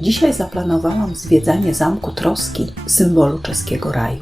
Dzisiaj zaplanowałam zwiedzanie zamku Troski, symbolu czeskiego raju.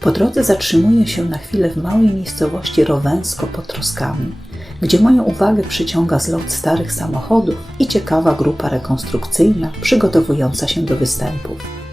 Po drodze zatrzymuję się na chwilę w małej miejscowości Rowensko pod Troskami, gdzie moją uwagę przyciąga zlot starych samochodów i ciekawa grupa rekonstrukcyjna przygotowująca się do występów.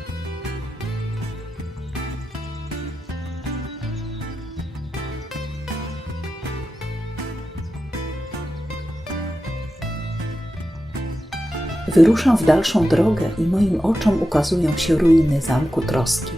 Wyruszam w dalszą drogę i moim oczom ukazują się ruiny zamku Troski.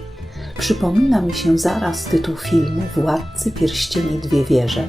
Przypomina mi się zaraz tytuł filmu Władcy Pierścieni Dwie Wieże,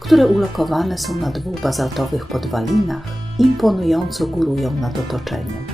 które ulokowane są na dwóch bazaltowych podwalinach, imponująco górują nad otoczeniem.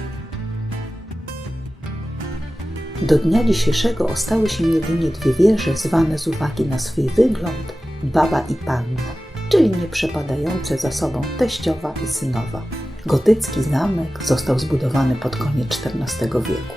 Do dnia dzisiejszego ostały się jedynie dwie wieże, zwane z uwagi na swój wygląd baba i panna, czyli nie przepadające za sobą teściowa i synowa. Gotycki zamek został zbudowany pod koniec XIV wieku.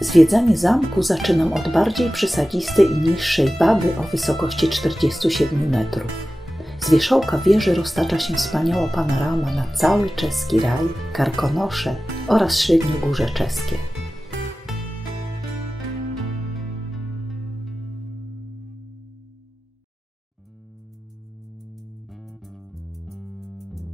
Zwiedzanie zamku zaczynam od bardziej przysadzistej i niższej baby o wysokości 47 metrów. Z wierzchołka wieży roztacza się wspaniała panorama na cały czeski raj, Karkonosze oraz Średniogórze Czeskie.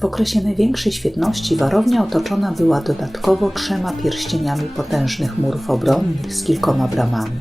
W okresie największej świetności warownia otoczona była dodatkowo trzema pierścieniami potężnych murów obronnych z kilkoma bramami.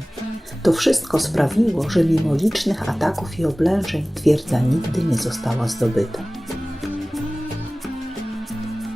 To wszystko sprawiło, że mimo licznych ataków i oblężeń twierdza nigdy nie została zdobyta.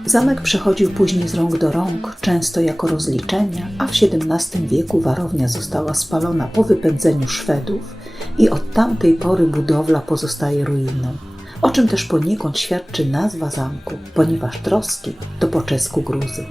Zamek przechodził później z rąk do rąk, często jako rozliczenia, a w XVII wieku warownia została spalona po wypędzeniu Szwedów i od tamtej pory budowla pozostaje ruiną o czym też poniekąd świadczy nazwa zamku, ponieważ troski to po czesku gruzy.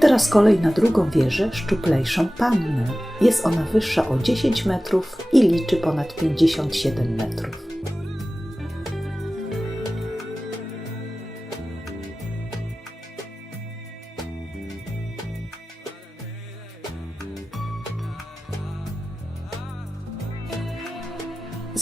Teraz kolej na drugą wieżę, szczuplejszą pannę. Jest ona wyższa o 10 metrów i liczy ponad 57 metrów.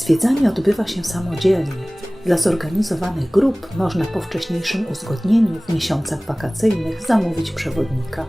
Zwiedzanie odbywa się samodzielnie. Dla zorganizowanych grup można po wcześniejszym uzgodnieniu w miesiącach wakacyjnych zamówić przewodnika.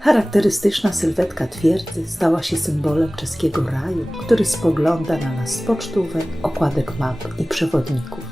Charakterystyczna sylwetka twierdzy stała się symbolem czeskiego raju, który spogląda na nas z pocztówek, okładek map i przewodników.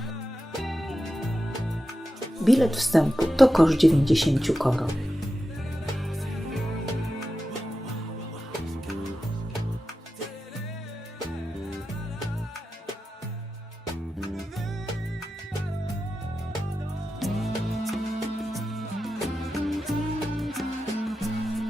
Bilet wstępu to koszt 90 koron.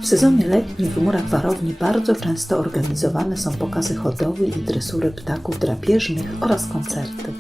Sezonie letnim w murach warowni bardzo często organizowane są pokazy hodowli i dresury ptaków drapieżnych oraz koncerty.